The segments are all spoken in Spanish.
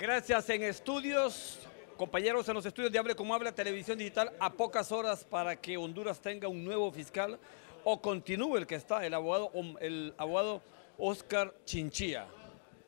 Gracias en estudios, compañeros en los estudios de Hable como Habla, Televisión Digital, a pocas horas para que Honduras tenga un nuevo fiscal o continúe el que está, el abogado, el abogado Oscar Chinchilla.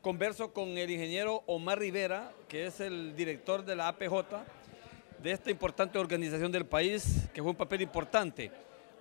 Converso con el ingeniero Omar Rivera, que es el director de la APJ, de esta importante organización del país, que fue un papel importante.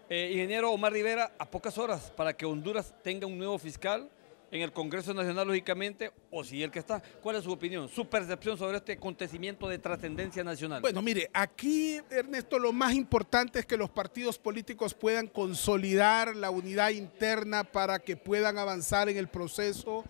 Eh, ingeniero Omar Rivera, a pocas horas para que Honduras tenga un nuevo fiscal en el Congreso Nacional, lógicamente, o si el que está. ¿Cuál es su opinión, su percepción sobre este acontecimiento de trascendencia nacional? Bueno, mire, aquí, Ernesto, lo más importante es que los partidos políticos puedan consolidar la unidad interna para que puedan avanzar en el proceso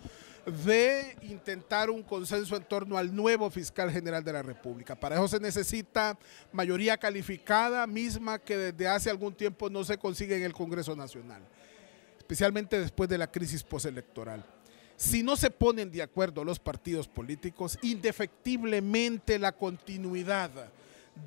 de intentar un consenso en torno al nuevo fiscal general de la República. Para eso se necesita mayoría calificada, misma que desde hace algún tiempo no se consigue en el Congreso Nacional especialmente después de la crisis postelectoral. Si no se ponen de acuerdo los partidos políticos, indefectiblemente la continuidad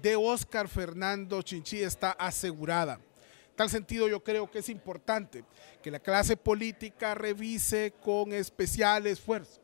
de Óscar Fernando Chinchí está asegurada. En tal sentido, yo creo que es importante que la clase política revise con especial esfuerzo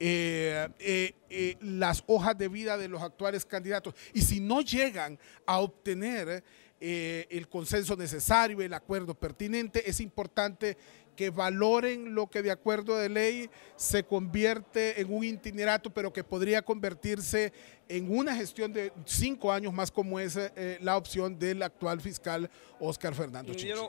eh, eh, eh, las hojas de vida de los actuales candidatos. Y si no llegan a obtener eh, el consenso necesario, el acuerdo pertinente. Es importante que valoren lo que de acuerdo de ley se convierte en un itinerato, pero que podría convertirse en una gestión de cinco años más como es eh, la opción del actual fiscal Oscar Fernando Ingeniero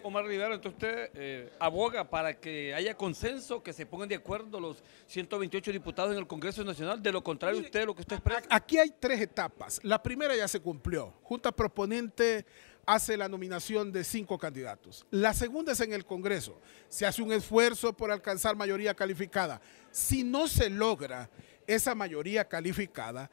Omar Rivera, entonces usted eh, aboga para que haya consenso, que se pongan de acuerdo los 128 diputados en el Congreso Nacional, de lo contrario usted, lo que usted expresa. Aquí hay tres etapas. La primera ya se cumplió. Junta proponente hace la nominación de cinco candidatos. La segunda es en el Congreso. Se un esfuerzo por alcanzar mayoría calificada. Si no se logra esa mayoría calificada,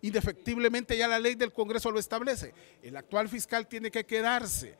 indefectiblemente ya la ley del Congreso lo establece. El actual fiscal tiene que quedarse,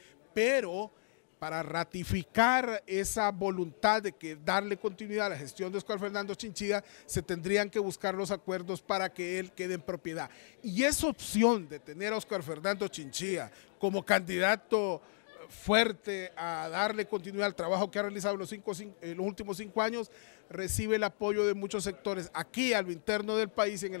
pero para ratificar esa voluntad de que darle continuidad a la gestión de Oscar Fernando Chinchilla, se tendrían que buscar los acuerdos para que él quede en propiedad. Y esa opción de tener a Oscar Fernando Chinchilla como candidato fuerte a darle continuidad al trabajo que ha realizado en los, los últimos cinco años, recibe el apoyo de muchos sectores aquí, a lo interno del país y en el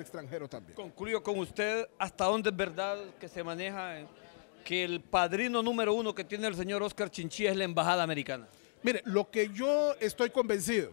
extranjero también. Concluyo con usted, ¿hasta dónde es verdad que se maneja que el padrino número uno que tiene el señor Oscar Chinchilla es la embajada americana? Mire, lo que yo estoy convencido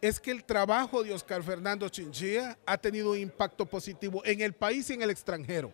es que el trabajo de Oscar Fernando Chinchilla ha tenido un impacto positivo en el país y en el extranjero.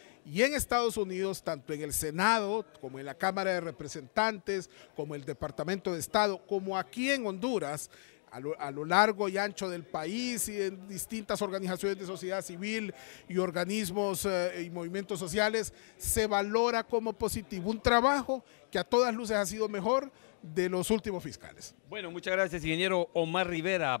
Y en Estados Unidos, tanto en el Senado, como en la Cámara de Representantes, como el Departamento de Estado, como aquí en Honduras, a lo, largo y ancho del país y en distintas organizaciones de sociedad civil y organismos eh, y movimientos sociales, se valora como positivo. Un trabajo que a todas luces ha sido mejor de los últimos fiscales. Bueno, muchas gracias, ingeniero Omar Rivera,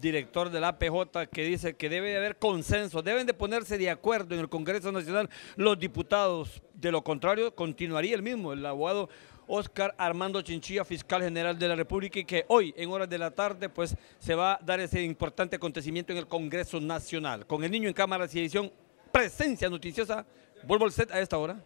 director de la APJ, que dice que debe de haber consenso, deben de ponerse de acuerdo en el Congreso Nacional los diputados, de lo contrario continuaría el mismo, el abogado Oscar Armando Chinchilla, fiscal general de la República, y que hoy, en horas de la tarde, pues se va a dar ese importante acontecimiento en el Congreso Nacional. Con el niño en cámara y edición, presencia noticiosa, vuelvo al set a esta hora.